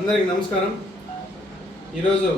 అందరికీ నమస్కారం. ఈరోజు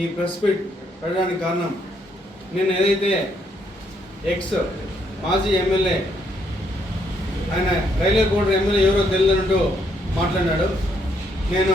ఈ ప్రెస్ మీట్ పెట్టడానికి కారణం నేను ఏదైతే ఎక్స్ మాజీ ఎమ్మెల్యే ఆయన రైల్వే బోర్డు ఎమ్మెల్యే ఎవరో తెలియదంటూ మాట్లాడాడు. నేను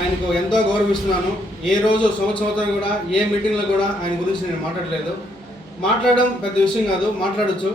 ఆయనకు ఎంతో గౌరవిస్తున్నాను. ఏ రోజు సంవత్సరం కూడా ఏ మీటింగ్లో కూడా ఆయన గురించి నేను మాట్లాడలేదు. మాట్లాడడం పెద్ద విషయం కాదు మాట్లాడచ్చు.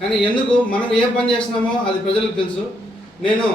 కానీ ఎందుకు మనం ఏ పని చేస్తున్నామో అది ప్రజలకు తెలుసు. నేను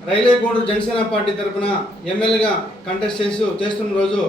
రైల్వే జనసేన పార్టీ తరఫున ఎమ్మెల్యేగా కంటెస్ట్ చేస్తూ చేస్తున్న రోజు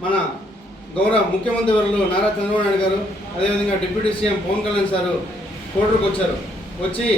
మన గౌరవ ముఖ్యమంత్రి వర్యులు నారా చంద్రబాబు నాయుడు గారు అదేవిధంగా deputy CM Pawan Kalyan sir కోటూరుకు వచ్చారు. వచ్చి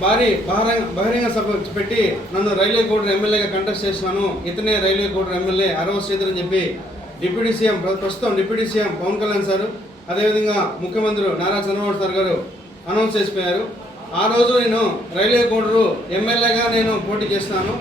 భారీ బహిరంగ బహిరంగ సభ పెట్టి నన్ను రైల్వే కోడర్ ఎమ్మెల్యేగా కంటెస్ట్ చేస్తున్నాను ఇతనే రైల్వే కోడర్ ఎమ్మెల్యే అరవ శ్రీధర్ అని చెప్పి డిప్యూటీ సీఎం ప్ర- ప్రస్తుతం deputy CM Pawan Kalyan sir అదేవిధంగా ముఖ్యమంత్రి నారా చంద్రబాబు సార్ గారు అనౌన్స్ చేసిపోయారు. ఆ రోజు నేను రైల్వే కోడరు ఎమ్మెల్యేగా నేను పోటీ చేస్తాను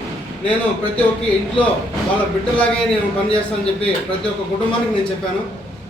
నేను ప్రతి ఒక్క ఇంట్లో వాళ్ళ బిడ్డలాగే నేను పనిచేస్తానని చెప్పి ప్రతి ఒక్క కుటుంబానికి నేను చెప్పాను.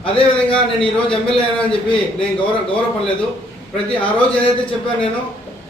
అదేవిధంగా నేను ఈరోజు ఎమ్మెల్యే అయినా అని చెప్పి నేను గౌరవ గౌరవపడలేదు. ప్రతి ఆ రోజు ఏదైతే చెప్పాను నేను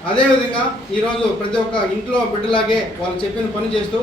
అదేవిధంగా ఈరోజు ప్రతి ఒక్క ఇంట్లో బిడ్డలాగే వాళ్ళు చెప్పిన పని చేస్తూ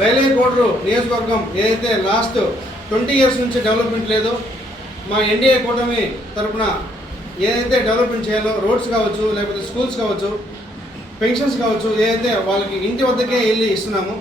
రైల్వే కోడరు నియోజకవర్గం ఏదైతే లాస్ట్ ట్వంటీ ఇయర్స్ నుంచి డెవలప్మెంట్ లేదు మా ఎన్డీఏ కూటమి తరపున ఏదైతే డెవలప్మెంట్ చేయాలో రోడ్స్ కావచ్చు లేకపోతే స్కూల్స్ కావచ్చు పెన్షన్స్ కావచ్చు ఏదైతే వాళ్ళకి ఇంటి వద్దకే వెళ్ళి ఇస్తున్నాము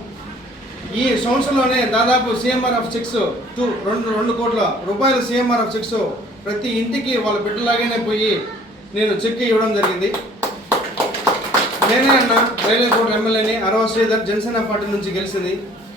ఈ సంవత్సరంలోనే దాదాపు సిఎంఆర్ ఆఫ్ సిక్స్ టూ రెండు రెండు కోట్ల రూపాయల సిఎంఆర్ ఆఫ్ సిక్స్ ప్రతి ఇంటికి వాళ్ళ బిడ్డలాగానే పోయి నేను చెక్ ఇవ్వడం జరిగింది. నేనే అన్న రైల్వే కోర్టు ఎమ్మెల్యేని అరవ శ్రీధర్ జనసేన పార్టీ నుంచి గెలిచింది.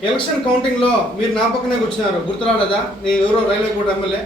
ఎలక్షన్ కౌంటింగ్లో మీరు నా పక్కనే కూర్చున్నారు గుర్తురాడదా నేను ఎవరో రైల్వే కోర్టు ఎమ్మెల్యే.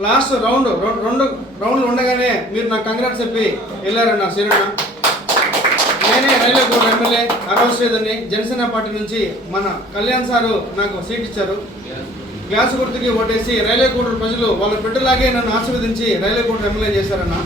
లాస్ట్ రౌండ్ రెండు రౌండ్లు ఉండగానే మీరు నాకు కంగ్రాట్స్ చెప్పి వెళ్ళారన్న శ్రీరన్న నేనే రైల్వే కోర్టు ఎమ్మెల్యే అరవ జనసేన పార్టీ నుంచి మన కళ్యాణ్ సారు నాకు సీట్ ఇచ్చారు. గ్యాస్ గుర్తుకి ఓటేసి రైల్వే కోర్టు ప్రజలు వాళ్ళ బిడ్డలాగే నన్ను ఆశీర్వదించి రైల్వే కోర్టు ఎమ్మెల్యే చేశారన్న.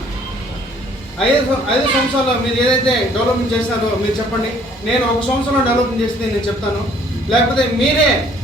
ఐదు సం- ఐదు సంవత్సరాల్లో మీరు ఏదైతే డెవలప్మెంట్ చేశారో మీరు చెప్పండి. నేను ఒక సంవత్సరంలో డెవలప్మెంట్ చేసింది నేను చెప్తాను. లేకపోతే మీరే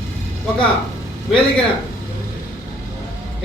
ఒక వేదిక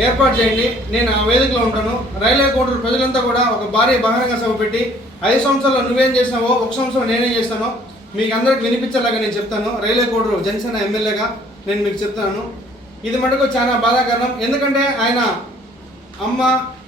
ఏర్పాటు చేయండి. నేను ఆ వేదికలో ఉంటాను. రైల్వే కోటలు ప్రజలంతా కూడా ఒక భారీ బహిరంగ సభ పెట్టి ఐదు సంవత్సరాలు నువ్వేం చేసినావో ఒక సంవత్సరం నేనేం చేస్తానో మీకు అందరికి వినిపించేలాగా నేను చెప్తాను. రైల్వే కోటరు జనసేన ఎమ్మెల్యేగా నేను మీకు చెప్తాను. ఇది మటుకు చాలా బాధాకరణం ఎందుకంటే ఆయన అమ్మ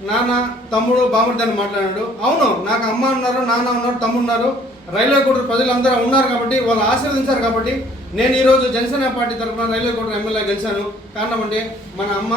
నాన్న తమ్ముడు బామర్ది అని మాట్లాడాడు. అవును నాకు అమ్మ ఉన్నారు నాన్న ఉన్నారు తమ్ముడు ఉన్నారు. రైల్వే కోటర్ ప్రజలందరూ ఉన్నారు కాబట్టి వాళ్ళు ఆశీర్వదించారు కాబట్టి నేను ఈరోజు జనసేన పార్టీ తరఫున రైల్వే కోటర్ ఎమ్మెల్యే గెలిచాను. కారణం అంటే మన అమ్మ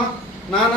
నాన్న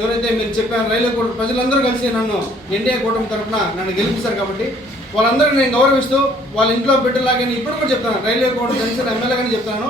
ఎవరైతే మీరు చెప్పారు రైల్వే కోటర్ ప్రజలందరూ కలిసి నన్ను ఎన్డీఏ కూటమి తరఫున నన్ను గెలిపిస్తారు కాబట్టి వాళ్ళందరికీ నేను గౌరవిస్తూ వాళ్ళ ఇంట్లో బిడ్డలాగా నేను ఇప్పుడు కూడా చెప్తాను రైల్వే కూటమి జనసేన ఎమ్మెల్యేగానే చెప్తాను.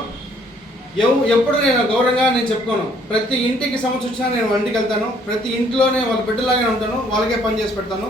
ఎవ్ ఎప్పుడు నేను గౌరవంగా నేను చెప్పుకోను. ప్రతి ఇంటికి సమస్య వచ్చినా నేను వాళ్ళ ఇంటికి వెళ్తాను. ప్రతి ఇంట్లోనే వాళ్ళ బిడ్డలాగానే ఉంటాను. వాళ్ళకే పని చేసి పెడతాను.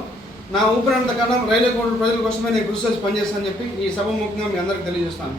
నా ఊపిరినంత కన్నా రైల్వే కోర్టు ప్రజల కోసమే నేను కృషి చేసి పనిచేస్తానని చెప్పి ఈ సభ ముఖ్యంగా మీ అందరికి తెలియజేస్తాను.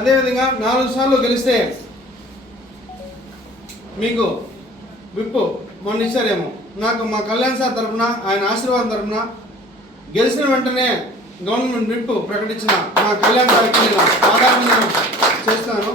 అదేవిధంగా నాలుగు సార్లు గెలిస్తే మీకు విప్పు మొన్న ఇచ్చారేమో. నాకు మా కళ్యాణ్ సార్ తరఫున ఆయన ఆశీర్వాదం తరఫున గెలిచిన వెంటనే గవర్నమెంట్ విప్పు ప్రకటించిన మా కళ్యాణ్ సార్కి నేను ఆధారం చేస్తాను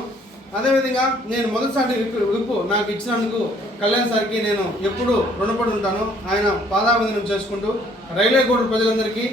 అదేవిధంగా నేను మొదటిసారి విప్ విప్ నాకు ఇచ్చినందుకు కళ్యాణ్ సార్కి నేను ఎప్పుడూ రుణపడి ఉంటాను. ఆయన పాదాభిందనం చేసుకుంటూ రైల్వే కోర్టు ప్రజలందరికీ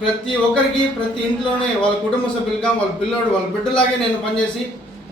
ప్రతి ఒక్కరికి ప్రతి ఇంట్లోనే వాళ్ళ కుటుంబ సభ్యులుగా వాళ్ళ పిల్లోడు వాళ్ళ బిడ్డలాగే నేను పనిచేసి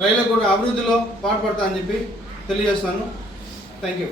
రైల్వే కోర్టు అభివృద్ధిలో పాటుపడతా అని చెప్పి తెలియజేస్తాను థ్యాంక్ యూ